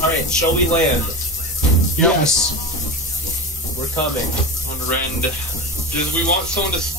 Alright, shall we land? Yes. We're coming. On Rend. Does we want someone to s-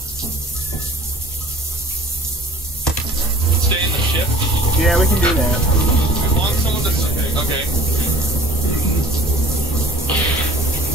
stay in the ship? Yeah, we can do that. We want someone to stay. Okay.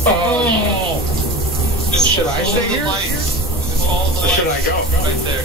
Oh. Just Should I stay here? Lights. Follow the Or should. I go? Right there.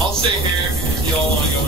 I'll stay here. You all want to go in.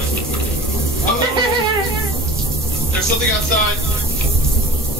Uh-oh. There's something outside. Go to the ship. Um,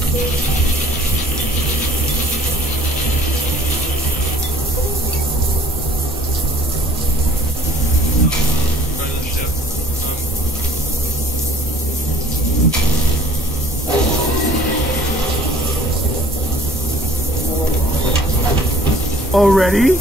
Already?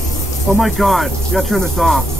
Oh my god, you gotta turn this off.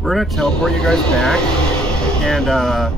We're gonna teleport you guys back and uh,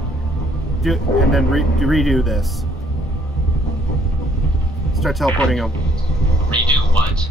do and then re- redo this. Start teleporting them. Redo what?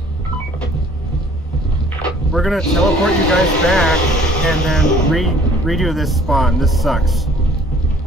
We're gonna teleport you guys back and then re redo this spawn. This sucks.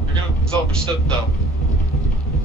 you're gonna for though.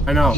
I know.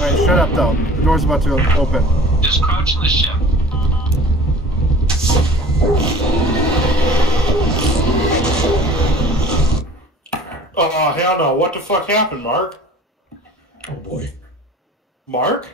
Alright, shut up though. The door's about to open. Just crouch in the ship. Oh, hell no. What the fuck happened, Mark? Oh boy. Mark?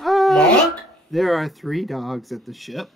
Mark? There are three dogs at the ship.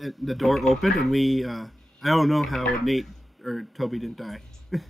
And the door opened and we uh I don't know how Nate or Toby didn't die.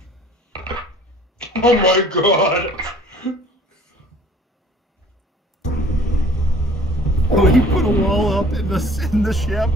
Oh my god. Oh, he put a wall up in the in the ship.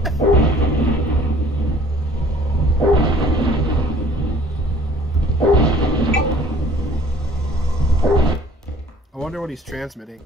I wonder what he's transmitting.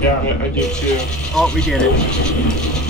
Yeah, I, I do too. Oh, we get it.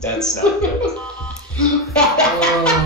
That's not good. Oh.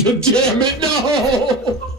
Damn it, no!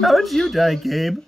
How'd you die, Gabe?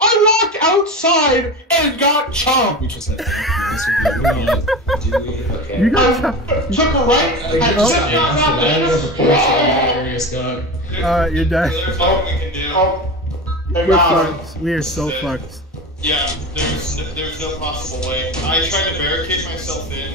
I walked outside and got chomped! We just had to Do we? Okay. You got Took a right, I Oh. zipped off out there. area, Scott. uh, you died. There's nothing we can do. Oh, hang We're on. fucked. We are so fucked. Yeah, there's there's no possible way. I tried to barricade myself in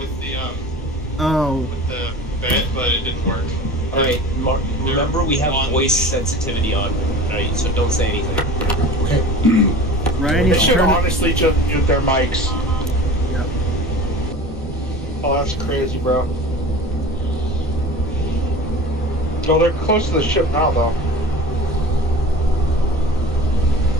with the um Oh, with the bed, but it didn't work. Alright, Mar- remember we have On. voice sensitivity on, right? So don't say anything. Okay. Ryan, They should turn it. honestly just mute their mics. Yep. Oh, that's crazy, bro. No, they're close to the ship now, though.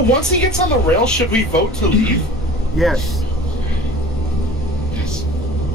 Now, once he gets on the rail, should we vote to leave? Yes. Yes.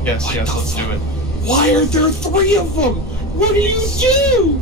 Yes, yes, let's do it. Why are there three of them? What do you do?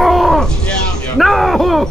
Oh Yeah. no!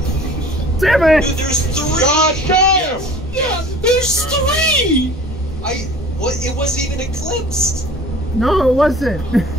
Damn it! Dude, there's three. God damn! Yeah, there's three! I what? It wasn't even eclipsed. No, it wasn't.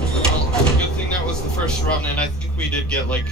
Well, good thing that was the first run, and I think we did get like,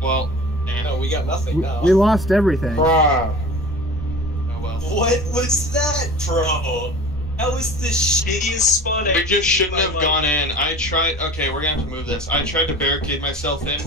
well, eh, No, we got nothing We, now. we lost everything. Bruh. oh well. What was that, bro? That was the shittiest spawn. We just shouldn't have gone in. I tried. Okay, we're gonna have to move this. I tried to barricade myself in,